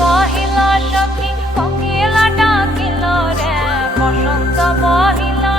মহিলা সখী কোকিলা ডাকিল রে। বসন্ত মহিলা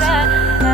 রে।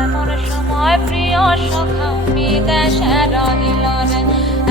এমন সময় প্রিয় সখা বিদেশে রহিল রে।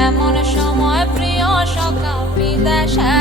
এমন সময় প্রিয় সখা বিদেশে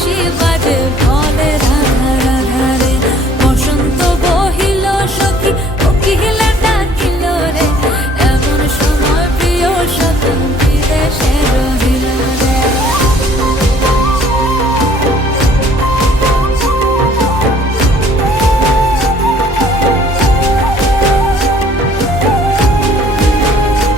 She she's living.